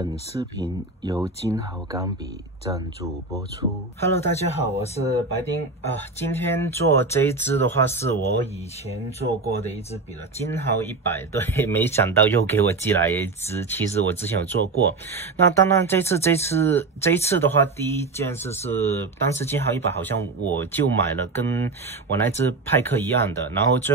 本视频由金豪钢笔赞助播出。Hello，大家好，我是白丁啊。今天做这一支的话，是我以前做过的一支笔了，金豪一百。对，没想到又给我寄来一支。其实我之前有做过。那当然，这次这次这一次的话，第一件事是，当时金豪一百好像我就买了跟我那支派克一样的，然后最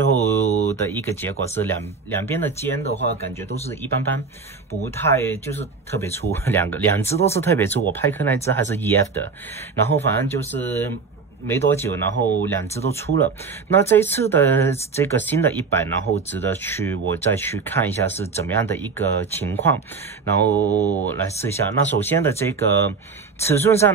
后的一个结果是两两边的尖的话，感觉都是一般般，不太就是特特别粗，两个两只都是特别粗。我拍克那只。还是 EF 的，然后反正就是没多久，然后两只都出了。那这一次的这个新的一百，然后值得去我再去看一下是怎么样的一个情况，然后来试一下。那首先的这个。尺寸上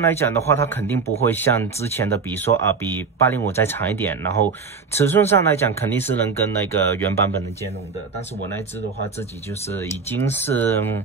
来讲的话，它肯定不会像之前的，比如说啊，比八零五再长一点。然后尺寸上来讲，肯定是能跟那个原版本的兼容的。但是我那只的话，自己就是已经是，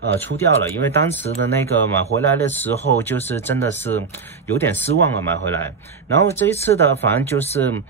呃，出掉了。因为当时的那个买回来的时候，就是真的是有点失望了买回来。然后这一次的，反正就是。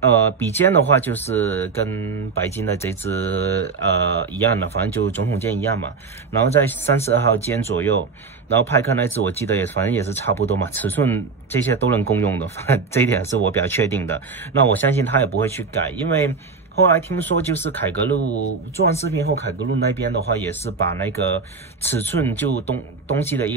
呃，笔尖的话就是跟白金的这支呃一样的，反正就总统尖一样嘛。然后在三十二号尖左右，然后派克那支我记得也反正也是差不多嘛，尺寸这些都能共用的，反正这一点是我比较确定的。那我相信他也不会去改，因为。后来听说，就是凯格路做完视频后，凯格路那边的话也是把那个尺寸就东东西的一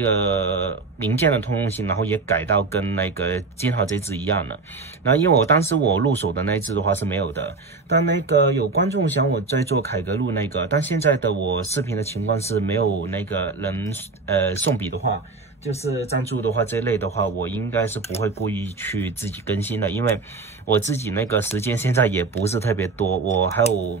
个零件的通用性，然后也改到跟那个金豪这支一样的。然后因为我当时我入手的那一支的话是没有的，但那个有观众想我在做凯格路那个，但现在的我视频的情况是没有那个人呃送笔的话。就是赞助的话，这类的话，我应该是不会故意去自己更新的，因为我自己那个时间现在也不是特别多，我还有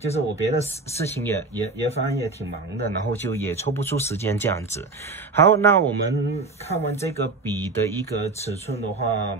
就是我别的事事情也也也反正也挺忙的，然后就也抽不出时间这样子。好，那我们看完这个笔的一个尺寸的话，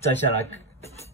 再下来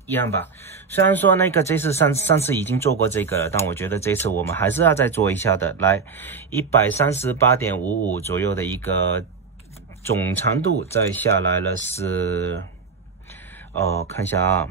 一样吧。虽然说那个这次上上次已经做过这个了，但我觉得这次我们还是要再做一下的。来，一百三十八点五五左右的一个。总长度再下来了是，哦，看一下啊，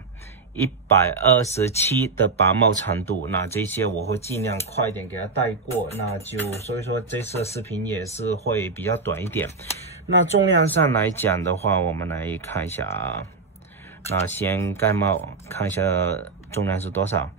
一百二十七的拔帽长度。那这些我会尽量快一点给它带过。那就所以说这次的视频也是会比较短一点。那重量上来讲的话，我们来看一下啊。那先盖帽看一下重量是多少，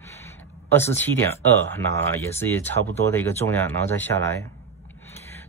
二十七点二，那也是差不多的一个重量，然后再下来。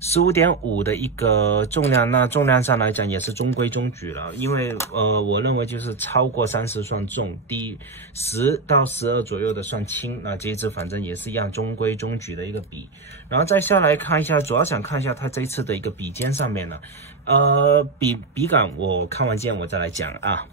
十五点五的一个重量，那重量上来讲也是中规中矩了，因为呃，我认为就是超过三十算重，低十到十二左右的算轻。那这一支反正也是一样中规中矩的一个笔，然后再下来看一下，主要想看一下它这次的一个笔尖上面呢，呃，笔笔杆我看完键我再来讲啊，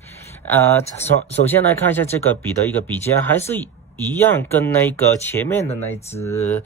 呃，首首先来看一下这个笔的一个笔尖，还是一样跟那个前面的那只，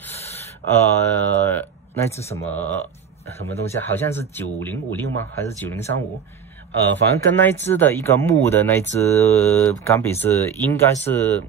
呃。那只什么什么东西啊？好像是九零五六吗？还是九零三五？呃，反正跟那一只的一个木的那只钢笔是应该是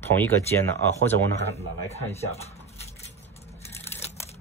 同一个尖的啊，或者我拿拿来看一下吧。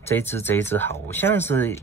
这一只这一只好像是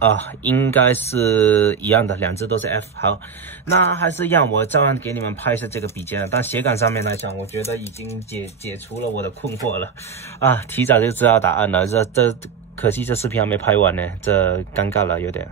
啊，应该是一样的，两只都是 F。好，那还是让，我照样给你们拍一下这个笔尖。但写感上面来讲，我觉得已经解解除了我的困惑了啊，提早就知道答案了。这这。可惜这视频还没拍完呢，这尴尬了有点。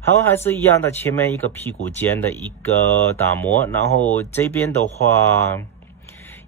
好，还是一样的，前面一个屁股尖的一个打磨，然后这边的话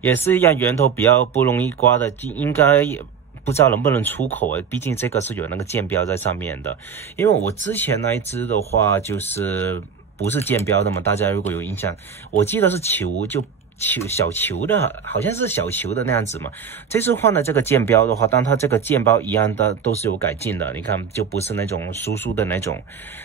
也是一样，圆头比较不容易刮的，应该也不知道能不能出口啊？毕竟这个是有那个剑标在上面的。因为我之前那一只的话就是不是剑标的嘛，大家如果有印象，我记得是球就。球小球的，好像是小球的那样子嘛。这次换了这个剑标的话，但它这个剑标一样的都是有改进的。你看，就不是那种叔叔的那种，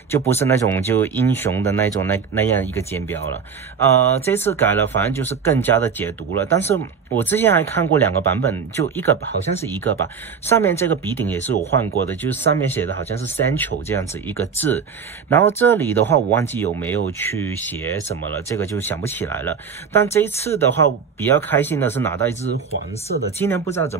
就不是那种就英雄的那种那那样一个剑标了。呃，这次改了，反正就是更加的解读了。但是我之前还看过两个版本，就一个好像是一个吧。上面这个笔顶也是我换过的，就是上面写的好像是三球这样子一个字。然后这里的话，我忘记有没有去写什么了，这个就想不起来了。但这一次。次的话比较开心的是拿到一支黄色的，今年不知道怎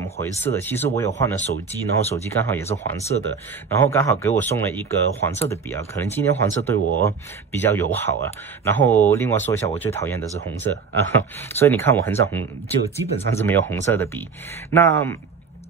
么回事的。其实我有换了手机，然后手机刚好也是黄色的，然后刚好给我送了一个黄色的笔啊，可能今年黄色对我比较友好啊。然后另外说一下，我最讨厌的是红色啊，所以你看我很少红，就基本上是没有红色的笔。那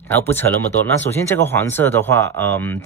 然后不扯那么多，那首先这个黄色的话，嗯，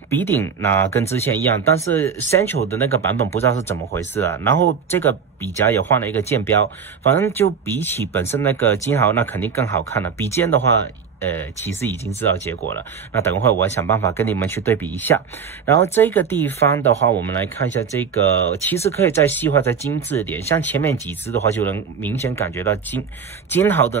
笔顶那跟之前一样，但是 Central 的那个版本不知道是怎么回事啊。然后这个笔夹也换了一个剑标，反正就比起本身那个金豪，那肯定更好看了。笔尖的话。呃，其实已经知道结果了。那等会我想办法跟你们去对比一下。然后这个地方的话，我们来看一下这个，其实可以再细化、再精致一点。像前面几支的话，就能明显感觉到金金豪的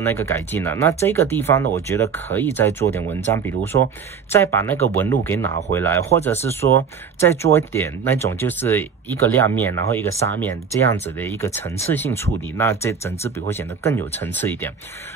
那个改进了。那这个地方呢，我觉得可以再做点文章，比如说再把那个纹路给拿回来，或者是说再做一点那种就是一个亮面，然后一个沙面这样子的一个层次性处理，那这整支笔会显得更有层次一点。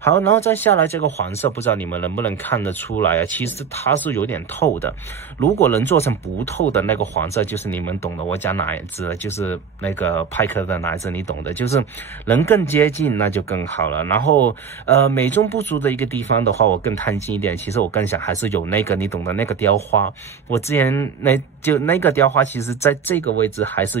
好，然后再下来这个黄色，不知道你们。们能不能看得出来啊？其实它是有点透的。如果能做成不透的那个黄色，就是你们懂的。我讲哪一只？就是那个派克的哪一只？你懂的。就是能更接近，那就更好了。然后呃，美中不足的一个地方的话，我更贪心一点。其实我更想还是有那个你懂的那个雕花。我之前那就那个雕花，其实在这个位置还是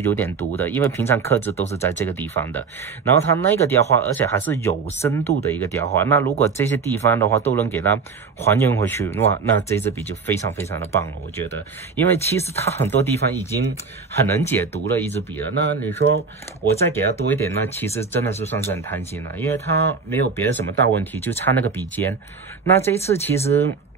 有点毒的，因为平常刻字都是在这个地方的。然后它那个雕花，而且还是有深度的一个雕花。那如果这些地方的话都能给它还原回去哇，那这支笔就非常非常的棒了，我觉得，因为其实它很多地方已经很能解读了一支笔了。那你说我再给它多一点，那其实真的是算是很贪心了，因为它没有别的什么大问题，就差那个笔尖。那这一次其实，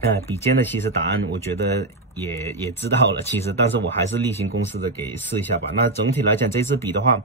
呃，笔尖的其实答案，我觉得。也也知道了，其实，但是我还是例行公事的给试一下吧。那总体来讲，这支笔的话，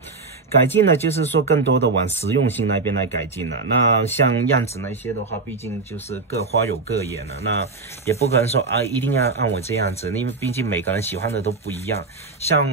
改进呢，就是说更多的往实用性那边来改进了。那像样子那些的话，毕竟就是各花有各眼了，那也不可能说啊，一定要按我这样子，因为毕竟每个人喜欢的都不一样。像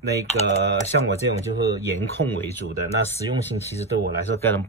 那个像我这种就是颜控为主的，那实用性其实对我来说个人。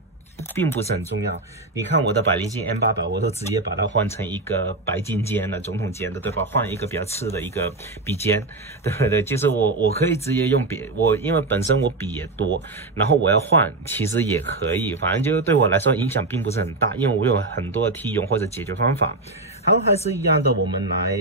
并不是很重要。你看我的百灵镜 M 八百，我都直接把它换成一个白金尖的总统尖的，对吧？换一个比较次的一个笔尖，对不对？就是我我可以直接用笔，我因为本身我笔也多，然后我要换其实也可以，反正就是对我来说影响并不是很大，因为我有很多的替用或者解决方法。好，还是一样的，我们来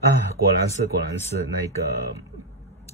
啊，果然是果然是那个，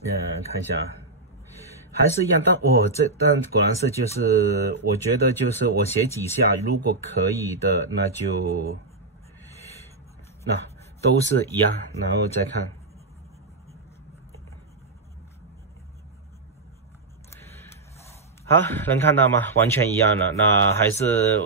嗯，看一下。还是一样，但我这但果然是就是，我觉得就是我写几下，如果可以的，那就那都是一样，然后再看，好，能看到吗？完全一样了，那还是。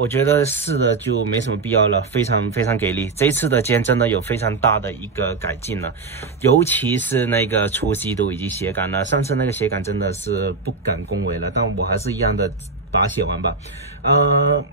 我觉得是的，就没什么必要了，非常非常给力。这次的肩真的有非常大的一个改进了，尤其是那个粗细度以及斜感了。上次那个斜感真的是不敢恭维了，但我还是一样的把它写完吧。呃，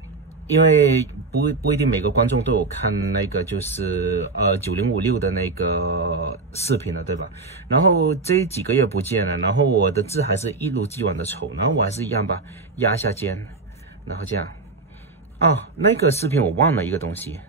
因为不不一定每个观众都有看那个就是呃九零五六的那个视频了，对吧？然后这几个月不见了，然后我的字还是一如既往的丑，然后我还是一样吧，压下肩，然后这样。哦，那个视频我忘了一个东西，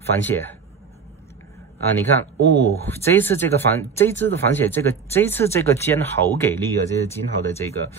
仿写啊！你看哦，这一次这个仿这一次的仿写，这个这一次这个肩好给力啊！这个金豪的这个。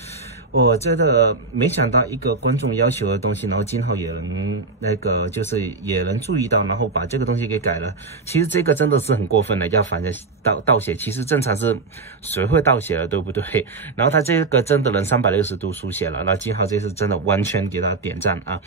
我真的没想到一个观众要求的东西，然后金浩也能那个就是也能注意到，然后把这个东西给改了。其实这个真的是很过分的，要反着倒倒写。其实正常是谁会倒写了，对不对？然后他这个真的能三百六十度书写了，那金浩这次真的完全给他点赞啊！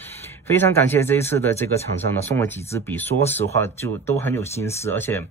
非常感谢这一次的这个厂商呢，送了几支笔，说实话就都很有心思，而且，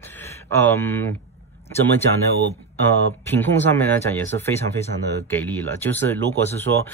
嗯。怎么讲呢？我呃，品控上面来讲也是非常非常的给力了。就是如果是说，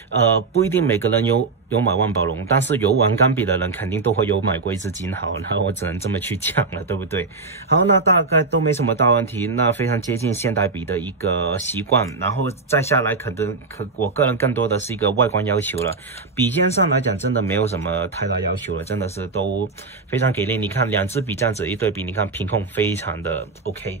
呃，不一定每个人有。有买万宝龙，但是有玩钢笔的人肯定都会有买过一支金豪，然后我只能这么去讲了，对不对？好，那大概都没什么大问题，那非常接近现代笔的一个习惯，然后再下来可能可我个人更多的是一个外观要求了，笔尖上来讲真的没有什么太大要求了，真的是都非常给力。你看两支笔这样子一对比，你看品控非常的 OK，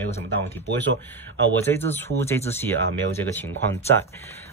没有什么大问题，不会说啊我这支粗这支细啊没有这个情况在。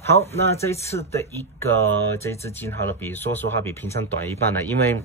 好，那这次的一个这支金豪的笔，说实话比平常短一半了，因为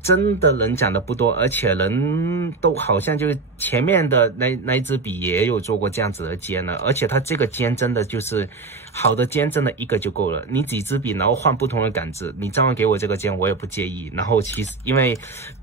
真的人讲的不多，而且人都好像就前面的那那一支笔也有做过这样子的尖了，而且它这个尖真的就是好的尖，真的一个就够了。你几支笔然后换不同的杆子，你照样给我这个尖，我也不介意。然后其实因为。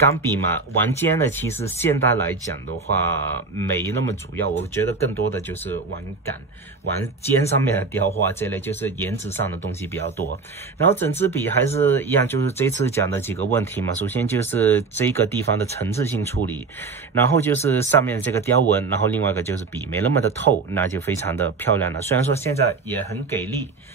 钢笔嘛，玩尖的其实现代来讲的话没那么主要，我觉得更多的就是玩感、玩尖上面的雕花这类，就是颜值上的东西比较多。然后整支笔还是一样，就是这次讲的几个问题嘛。首先就是这个地方的层次性处理，然后就是上面这个雕纹，然后另外一个就是笔没那么的透，那就非常的漂亮了。虽然说现在也很给力。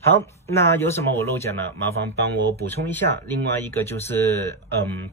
好，那有什么我漏讲了，麻烦帮我补充一下。另外一个就是，嗯。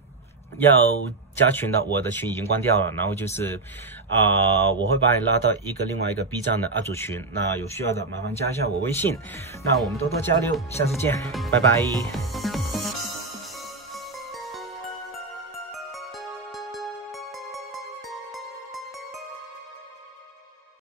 要加群的，我的群已经关掉了。然后就是，啊，我会把你拉到一个另外一个 B 站的 UP 主群。那有需要的，麻烦加一下我微信。那我们多多交流，下次见，拜拜。